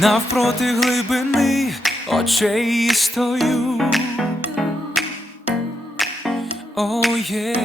навпроти глибини очей стою. О, є,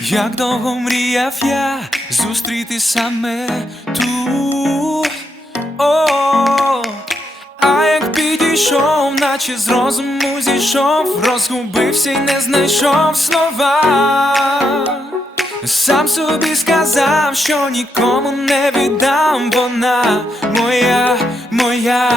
як довго мріяв я зустріти саме ту. О, а як підійшов, наче з розуму зійшов, розгубився й не знайшов слова. Сам собі сказав, що нікому не віддам. Вона моя, моя,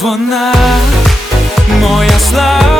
вона, моя слабість,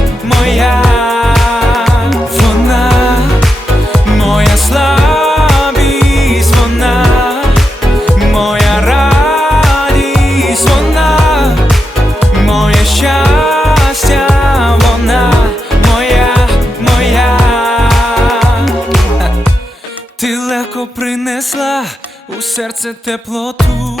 легко принесла у серце теплоту.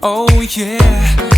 Оу є,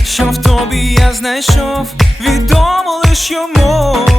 що в тобі я знайшов, відомо лиш йому.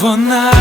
Вона,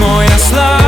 моя слабість,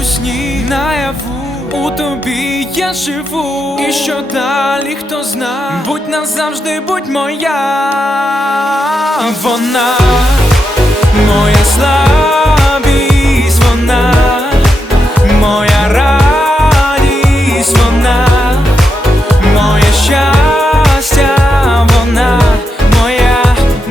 у сні наяву у тобі я живу, і що далі хто зна, будь назавжди, будь моя, вона моя.